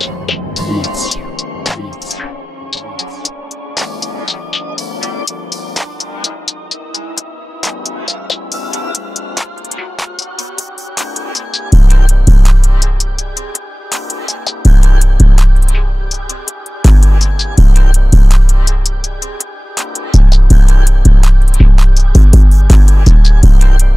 It's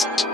you.